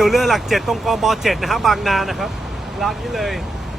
ตี๋ยวเรือหลักเจ็ดตรงกมเจ็ดนะฮะบางนานะครับร้านนี้เลย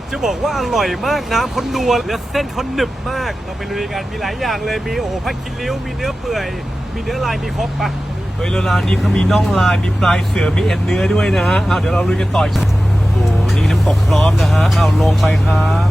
จะบอกว่าอร่อยมากน้ำเขานัวและเส้นเขาหนึบมาก เราไปลุยกันมีหลายอย่างเลยมีโอ้โหผัดคิริ้วมีเนื้อเปื่อย มีเนื้อลายมีครบปะเฮ้ยแล้วร้านนี้เขามีน่องลายมีปลายเสือมีเอ็นเนื้อด้วยนะฮะเอาเดี๋ยวเราลุยกันต่ออีกโอ้โหนี่น้ำตกพร้อมนะฮะเอาลงไปครับ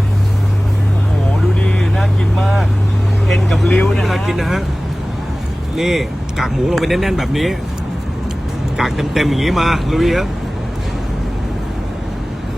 โอ้โหดูดิน่ากินมาก เอ็นกับริ้วนะฮะกินนะฮะนี่กากหมูลงไปแน่นๆแบบนี้ กากเต็มๆอย่างนี้มาลุยครับ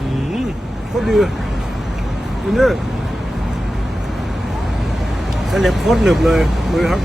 อืมโคตรดีนี่เนี่ยเส้นเล็บโคตรหนึบเลยมือครับ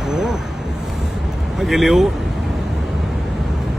โอ้พระเยริ้ว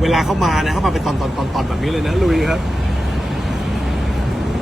เวลาเข้ามานะเข้ามาเป็นตอนตอนตอนตอนแบบนี้เลยนะลุยครับ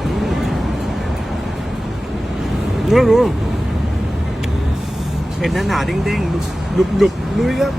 อืมนี่ดู เห็นหนาๆเด้งๆดุบดุบๆลุยครับ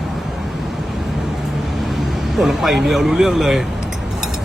กดลงไปเดียวรู้เรื่องเลย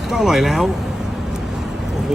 ก็อร่อยแล้ว โอ้โห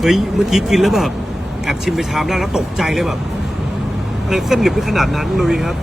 เฮ้ย เมื่อกี้กินแล้วแบบแอบชิมไปชามแล้วแล้วตกใจเลยแบบอะไรเส้นหนึบได้ขนาดนั้นลุยครับ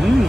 อืม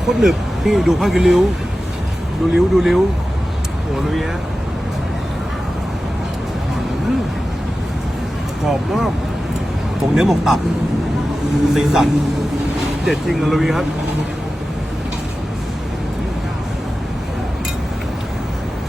โคตรหนึบนี่ดูผ้ากิริ้ว ดูริ้วดูริ้วโอ้ลุยฮะอืมกร อบมากหมกเนื้อหมกตับสีสันเด็ดจริงอะลุยครับ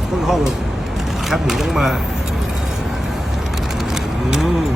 ต้องเข้าแบบแคบหมูต้องมาอืม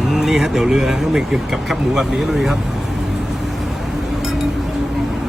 อืมนี่ฮะเดี๋ยวเรือต้องเป็นเกี่ยวกับแคบหมูแบบนี้เลยครับ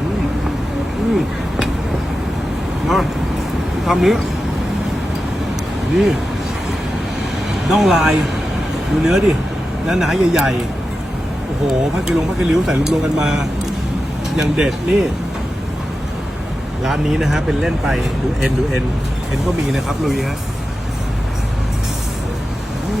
อืมอืมมาทำนี้นี่ น่องลาย ดูเนื้อดิหนาหนาใหญ่ๆ โอ้โหพักกิโลพักกิริ้วใส่รวมๆกันมา อย่างเด็ดนี่ ร้านนี้นะฮะเป็นเล่นไปดูเอ็นดูเอ็นเอ็นก็มีนะครับลุยฮะ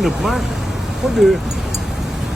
หนึบมากโคตรดี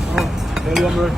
เอาเดี๋ยวรวมเลย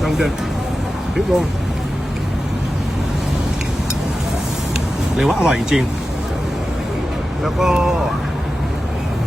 จังเด็ดพริกลงเลยว่าอร่อยจริงๆ แล้วก็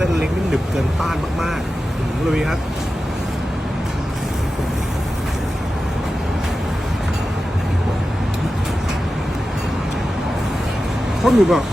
เส้นเล็กนี่หนึบเกินต้านมากๆลุยครับเขาอยู่แบบ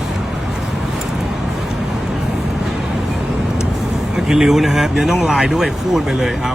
ผ้าคิริ้วนะฮะเดี๋ยวน่องลายด้วยพูดไปเลยเอา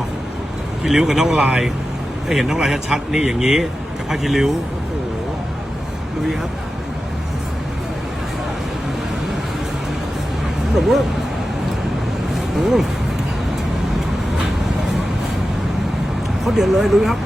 คิริ้วกับน่องลายให้เห็นน่องลายชัดๆนี่อย่างนี้ กับผ้าคิริ้วโอ้โหดูดิครับแบบว่า เขาเด็ดเลยดูครับ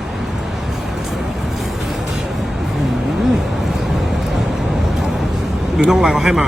อื้อหือหรือน่องลายเขาให้มา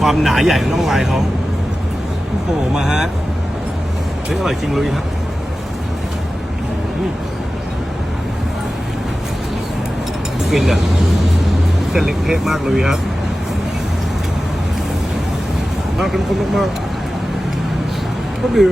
ความหนาใหญ่ของน่องลายเขาโอ้โหมาฮะเฮ้ยอร่อยจริงเลยครับกินอะเส้นเล็กเทะมากเลยครับ มากเข้มข้นมากๆก็ดี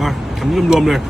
มาทำรวมๆเลย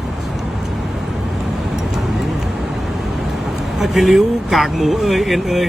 ผัดพลิ้วกากหมูเอยเอ็นเอย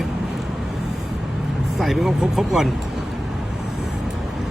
ใส่ไปครบครบก่อน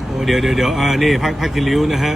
โอ้เดี๋ยวเดี๋ยวเดี๋ยวอ่านี่ผัดผัดพลิ้วนะฮะ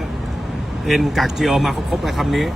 เอ็นกากเจียวมาครบครบๆไปคำนี้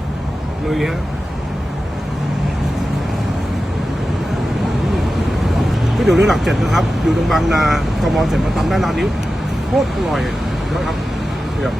ลุยฮะ พี่เดี๋ยวเรือหลักเจ็ดนะครับ อยู่ตรงบางนากมอเสร็จมาตำได้ร้านนี้โคตรอร่อยนะครับเดี๋ยว